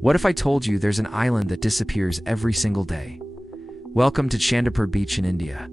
What if I told you there's an island that disappears every single day? Welcome to Chandipur Beach in India.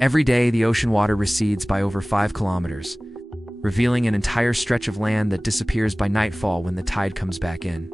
Every day, the ocean water recedes by over 5 kilometers, revealing an entire stretch of land that disappears by nightfall when the tide comes back in.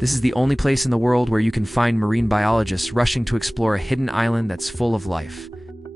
This is the only place in the world where you can find marine biologists rushing to explore a hidden island that's full of life.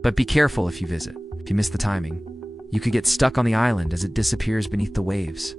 But be careful if you visit. If you miss the timing, you could get stuck on the island as it disappears beneath the waves.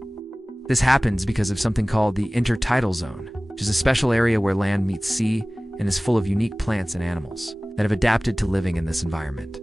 This happens because of something called the intertidal zone, which is a special area where land meets sea and is full of unique plants and animals that have adapted to living in this environment.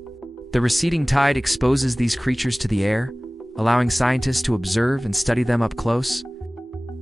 The receding tide exposes these creatures to the air, allowing scientists to observe and study them up close.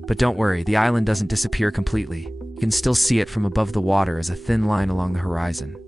But don't worry, the island doesn't disappear completely. You can still see it from above the water as a thin line along the horizon.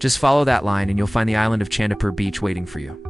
Just follow that line and you'll find the island of Chandipur Beach waiting for you.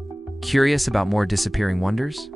Curious about more disappearing wonders?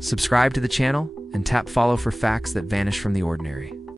Subscribe to the channel and tap follow for facts that vanish from the ordinary.